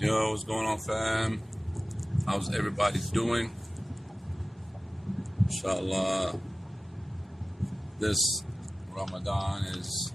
Yo, what's going on, fam? How's everybody doing? Inshallah, this Ramadan is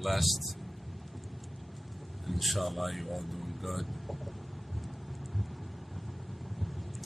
blessed. Inshallah, you all doing good.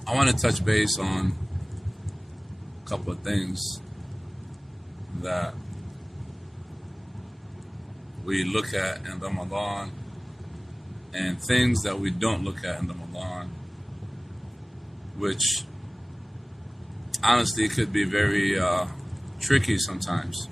I want to touch base on a couple of things that we look at in Ramadan and things that we don't look at in Ramadan, which honestly could be very uh, tricky sometimes.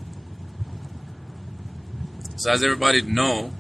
So, as everybody know,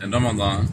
in Ramadan,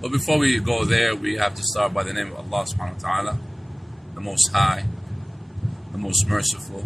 but before we go there, we have to start by the name of Allah subhanahu wa ta'ala, the Most High, the Most Merciful,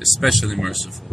especially merciful.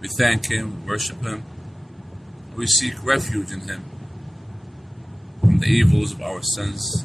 We thank Him, worship Him, we seek refuge in Him the evils of our sins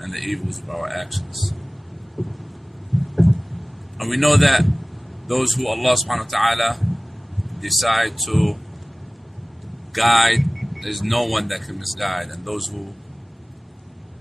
and the evils of our actions. And we know that those who Allah subhanahu wa ta'ala decide to guide, there's no one that can misguide. And those who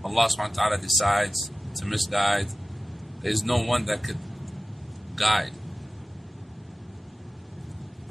Allah subhanahu wa ta'ala decides to misguide, there's no one that could guide.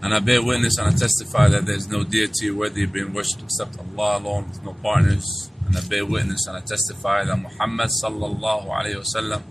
And I bear witness and I testify that there's no deity worthy of being worshipped except Allah alone with no partners. And I bear witness and I testify that Muhammad sallallahu alayhi wasallam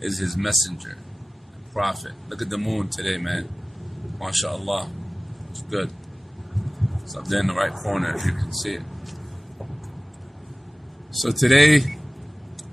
is his messenger and prophet. Look at the moon today, man. MashaAllah. It's good. It's up there in the right corner if you can see it. So today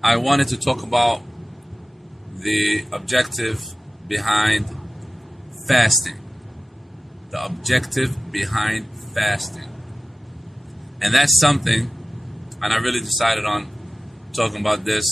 I wanted to talk about the objective behind fasting the objective behind fasting. And that's something, and I really decided on talking about this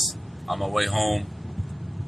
on my way home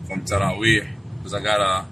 from Taraweeh because I got a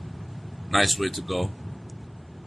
nice way to go.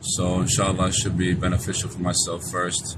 So, inshallah, it should be beneficial for myself first,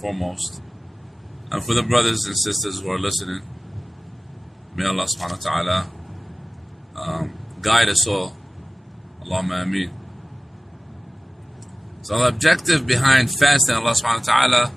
foremost. And for the brothers and sisters who are listening, may Allah subhanahu wa ta'ala um, guide us all. Allahumma ameen. So the objective behind fasting, Allah subhanahu wa ta'ala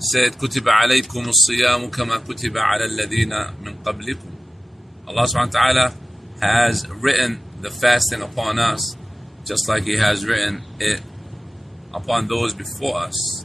said, كُتِبَ عَلَيْكُمُ الصِّيَامُ كَمَا كُتِبَ عَلَى الَّذِينَ مِنْ قَبْلِكُمْ Allah subhanahu wa ta'ala has written the fasting upon us, just like He has written it upon those before us.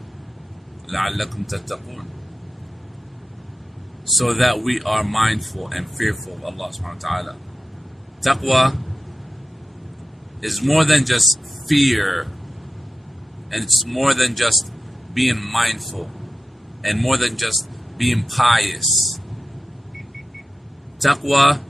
لَعَلَّكُمْ تَتَّقُونَ So that we are mindful and fearful of Allah subhanahu wa ta'ala. Taqwa is more than just fear and it's more than just being mindful and more than just being pious. Taqwa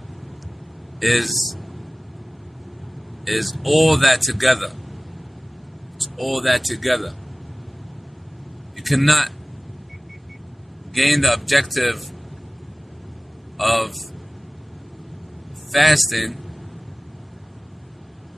is is all that together. It's all that together. You cannot gain the objective of fasting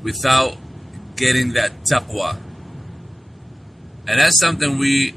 without getting that taqwa. And that's something we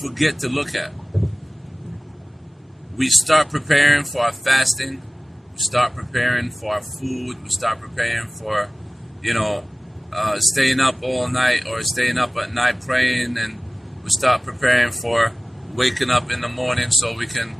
forget to look at. We start preparing for our fasting, we start preparing for our food, we start preparing for, you know, uh, staying up all night or staying up at night praying, and we start preparing for waking up in the morning so we can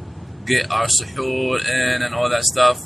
get our suhoor in and all that stuff.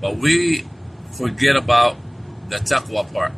But we forget about the taqwa part.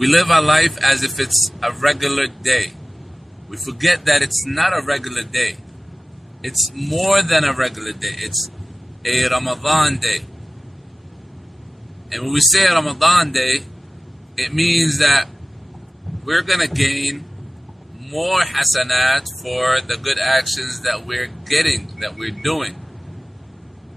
We live our life as if it's a regular day. We forget that it's not a regular day. It's more than a regular day. It's a Ramadan day. And when we say Ramadan day, it means that we're going to gain more hasanat for the good actions that we're getting, that we're doing.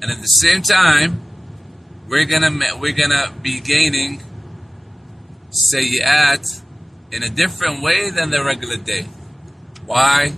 And at the same time, we're gonna we're gonna be gaining sayyat in a different way than the regular day. Why?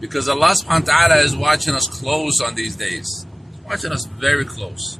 Because Allah subhanahu wa ta'ala is watching us close on these days. He's watching us very close.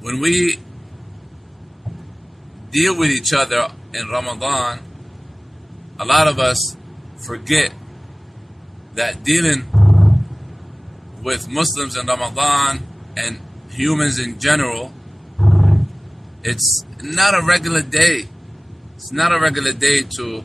When we deal with each other in Ramadan, a lot of us forget that dealing with Muslims in Ramadan and humans in general, it's not a regular day. It's not a regular day to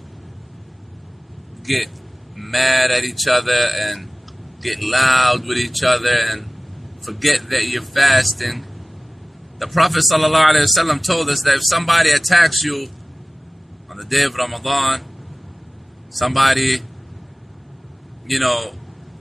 get mad at each other and get loud with each other and forget that you're fasting. The Prophet ﷺ told us that if somebody attacks you on the day of Ramadan, somebody, you know,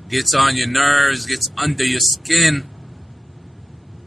gets on your nerves, gets under your skin,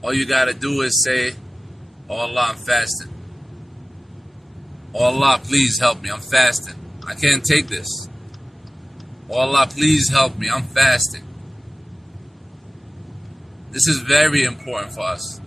all you got to do is say, Oh Allah, I'm fasting. Oh Allah, please help me. I'm fasting. I can't take this. Oh Allah, please help me. I'm fasting. This is very important for us.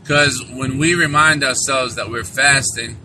Because when we remind ourselves that we're fasting,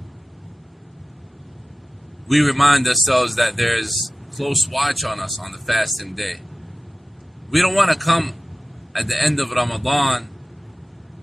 we remind ourselves that there's close watch on us on the fasting day. We don't want to come at the end of Ramadan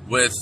with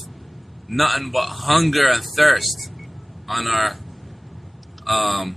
nothing but hunger and thirst on our um,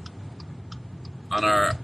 on our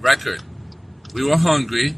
record. We were hungry,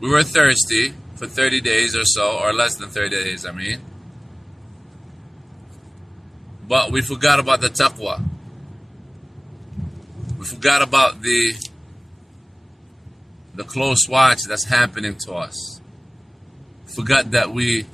we were thirsty for 30 days or so, or less than 30 days, I mean. But we forgot about the taqwa. We forgot about the the close watch that's happening to us. Forgot that we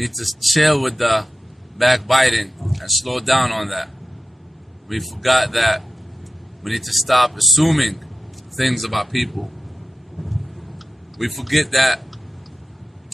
need to chill with the backbiting and slow down on that. We forgot that we need to stop assuming things about people. We forget that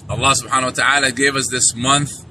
Allah subhanahu wa ta'ala gave us this month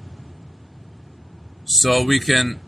so we can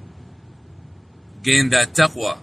gain that taqwa,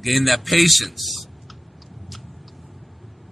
gain that patience.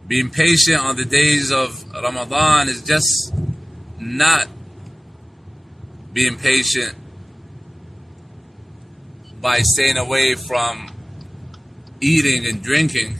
Being patient on the days of Ramadan is just not being patient by staying away from eating and drinking.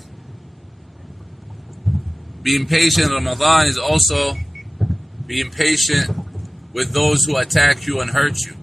Being patient in Ramadan is also being patient with those who attack you and hurt you.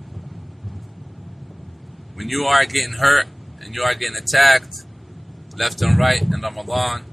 When you are getting hurt and you are getting attacked left and right in Ramadan,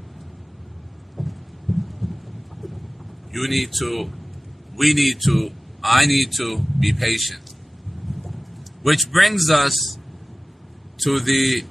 you need to, we need to, I need to be patient. Which brings us to the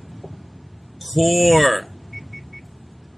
core,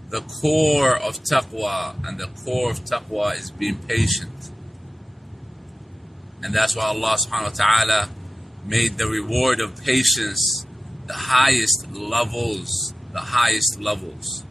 the core of taqwa, and the core of taqwa is being patient. And that's why Allah subhanahu wa ta'ala made the reward of patience the highest levels, the highest levels.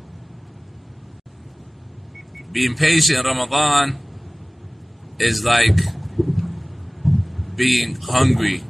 Being patient in Ramadan is like being hungry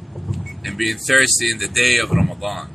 and being thirsty in the day of Ramadan.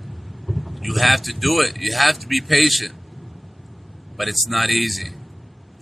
You have to do it. You have to be patient. But it's not easy.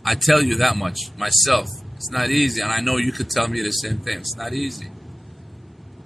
I tell you that much myself. It's not easy. And I know you could tell me the same thing. It's not easy.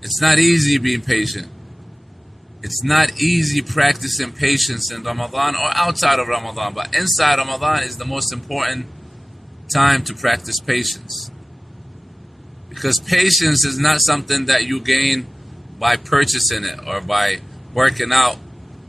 It's not easy being patient. It's not easy practicing patience in Ramadan or outside of Ramadan. But inside Ramadan is the most important time to practice patience. Because patience is not something that you gain by purchasing it or by working out,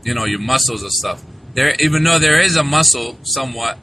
you know, your muscles or stuff. There, even though there is a muscle, somewhat,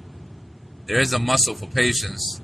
there is a muscle for patience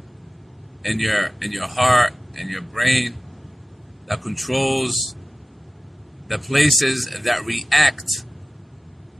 in your in your heart and your brain that controls the places that react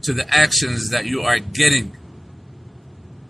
to the actions that you are getting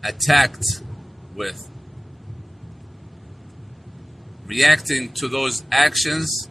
attacked with. Reacting to those actions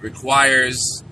requires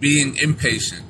being impatient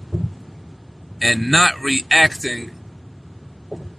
and not reacting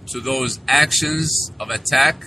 to those actions of attack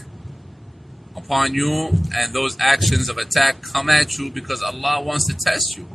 upon you and those actions of attack come at you because Allah wants to test you.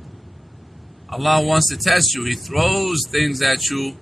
Allah wants to test you. He throws things at you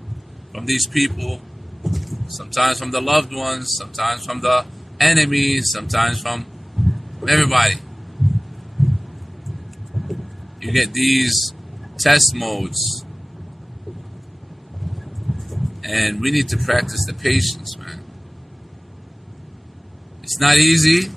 from these people, sometimes from the loved ones, sometimes from the enemies, sometimes from everybody. You get these test modes. And we need to practice the patience, man. It's not easy,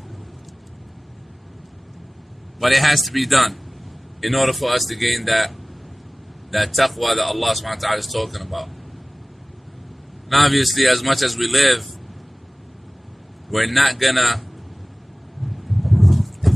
but it has to be done in order for us to gain that that taqwa that Allah subhanahu wa ta'ala is talking about. And obviously, as much as we live, we're not gonna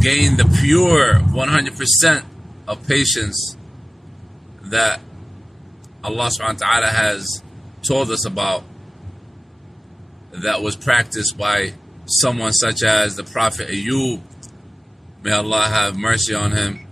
gain the pure 100% of patience that Allah subhanahu wa ta'ala has told us about that was practiced by someone such as the Prophet Ayub. May Allah have mercy on him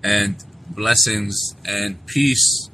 and blessings and peace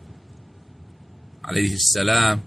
alayhi salam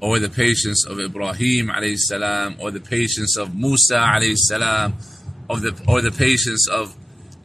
or the patience of Ibrahim alayhi salam or the patience of Musa alayhi salam or the or the patience of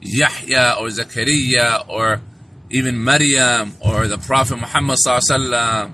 Yahya or Zakaria or even Maryam or the Prophet Muhammad sallallahu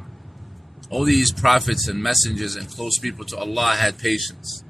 all these prophets and messengers and close people to Allah had patience.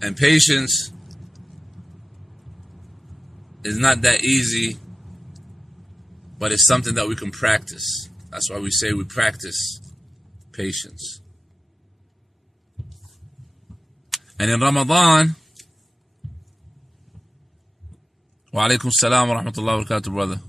And patience is not that easy, but it's something that we can practice. That's why we say we practice patience. And in Ramadan, wa alaikum salam wa rahmatullahi wa barakatuh, brother.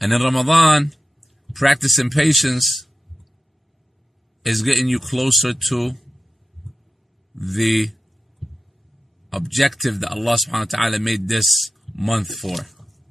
And in Ramadan, practicing patience is getting you closer to the objective that Allah subhanahu wa ta'ala made this month for.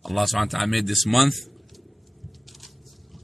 Allah subhanahu wa ta'ala made this month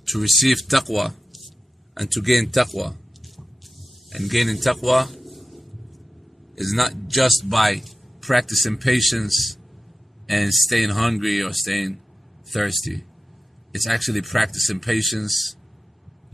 to receive taqwa and to gain taqwa. And gaining taqwa is not just by practicing patience and staying hungry or staying thirsty. It's actually practicing patience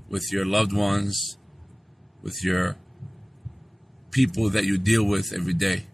with your loved ones, with your people that you deal with every day.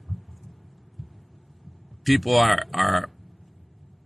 People are are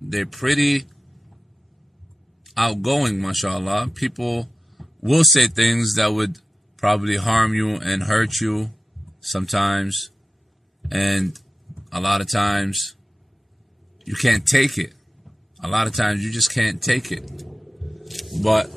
they're pretty outgoing, mashallah. People will say things that would probably harm you and hurt you sometimes. And a lot of times you can't take it. A lot of times you just can't take it. But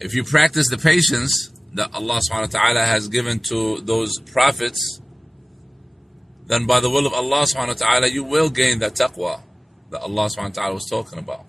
if you practice the patience that Allah subhanahu wa ta'ala has given to those prophets, then by the will of Allah subhanahu wa ta'ala, you will gain that taqwa that Allah subhanahu wa ta'ala was talking about.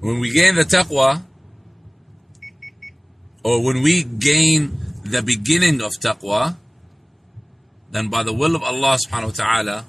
When we gain the taqwa, or when we gain the beginning of taqwa, then by the will of Allah subhanahu wa ta'ala,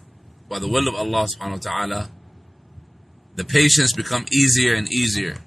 by the will of Allah subhanahu wa ta'ala, the patience become easier and easier.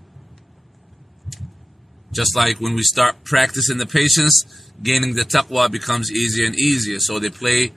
Just like when we start practicing the patience, gaining the taqwa becomes easier and easier. So they play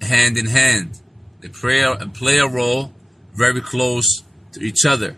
hand in hand. They play a, play a role very close to each other.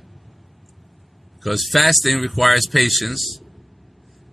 Because fasting requires patience,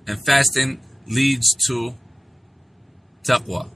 and fasting leads to taqwa.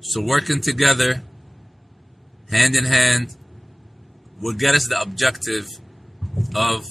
So working together, hand in hand, will get us the objective of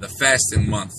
the fasting month.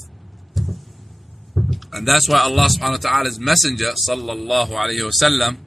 And that's why Allah subhanahu wa ta'ala's messenger sallallahu alayhi wasallam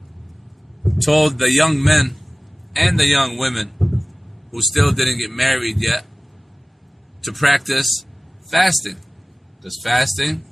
told the young men and the young women who still didn't get married yet to practice fasting. Because fasting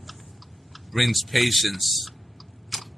brings patience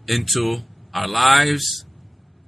into our lives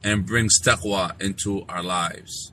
and brings taqwa into our lives.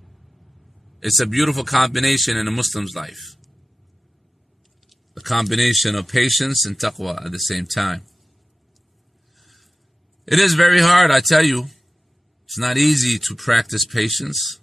It's a beautiful combination in a Muslim's life. A combination of patience and taqwa at the same time. It is very hard, I tell you. It's not easy to practice patience.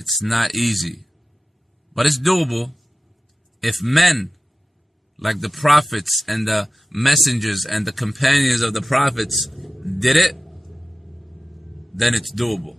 It's not easy. But it's doable if men like the prophets and the messengers and the companions of the prophets did it, then it's doable.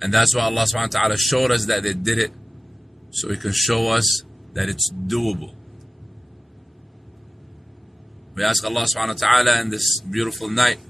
And that's why Allah subhanahu wa ta'ala showed us that they did it so He can show us that it's doable. We ask Allah subhanahu wa ta'ala in this beautiful night.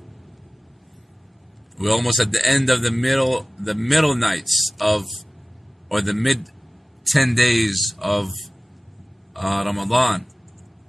We're almost at the end of the middle the middle nights of or the mid ten days of uh, Ramadan.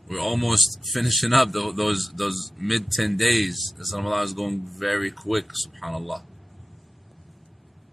We're almost finishing up the, those those mid ten days. This Ramadan is going very quick, subhanAllah.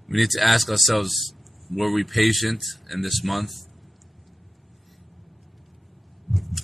We need to ask ourselves, were we patient in this month?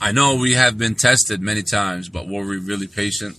I know we have been tested many times, but were we really patient?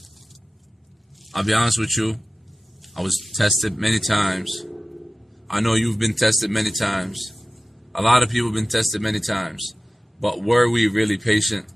I'll be honest with you. I was tested many times. I know you've been tested many times. A lot of people have been tested many times. But were we really patient?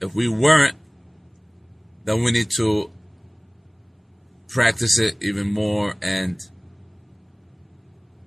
If we weren't, then we need to practice it even more and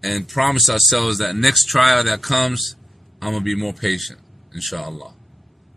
and promise ourselves that next trial that comes, I'm gonna be more patient, inshallah.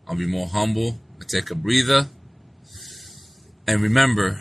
I'll be more humble. I take a breather. And remember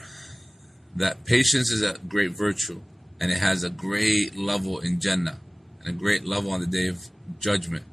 that patience is a great virtue and it has a great level in Jannah and a great level on the day of judgment.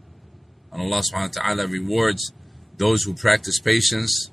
And Allah subhanahu wa ta'ala rewards those who practice patience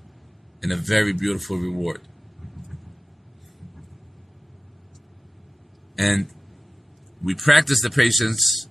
in a very beautiful reward. And we practice the patience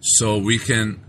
so we can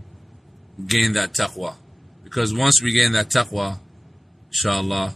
gain that taqwa. Because once we gain that taqwa, inshallah,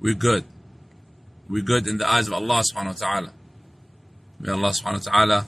we're good. We're good in the eyes of Allah subhanahu wa ta'ala. May Allah subhanahu wa ta'ala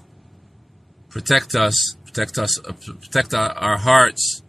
protect us, protect us, uh, protect our, our, hearts,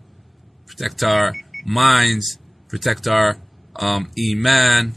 protect our minds, protect our um, iman,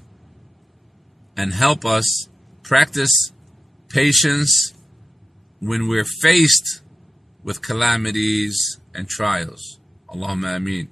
and help us practice patience when we're faced with calamities and trials. Allahumma ameen.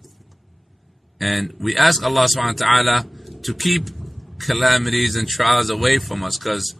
And we ask Allah subhanahu wa ta'ala to keep calamities and trials away from us because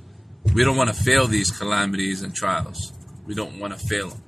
we don't want to fail these calamities and trials. We don't want to fail them.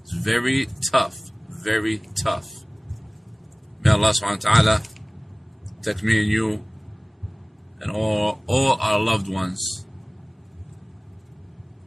It's very tough, very tough. May Allah subhanahu wa ta'ala protect me and you and all, all our loved ones.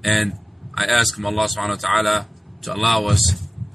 And I ask Him, Allah subhanahu wa ta'ala, to allow us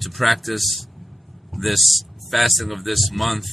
to practice this fasting of this month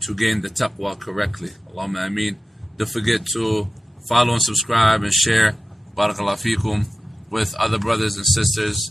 to gain the taqwa correctly. Allahumma ameen. Don't forget to follow and subscribe and share. Barakallah fikum with other brothers and sisters.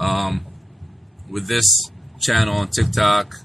Um, with this channel on TikTok,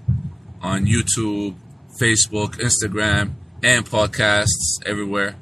on YouTube, Facebook, Instagram, and podcasts everywhere.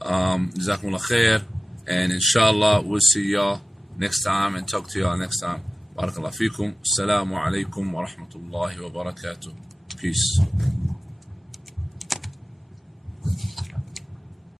Um, Jazakumullah khair. And inshallah, we'll see y'all next time and talk to y'all next time. Barakallah fikum. Assalamu alaikum wa rahmatullahi wa barakatuh. Peace.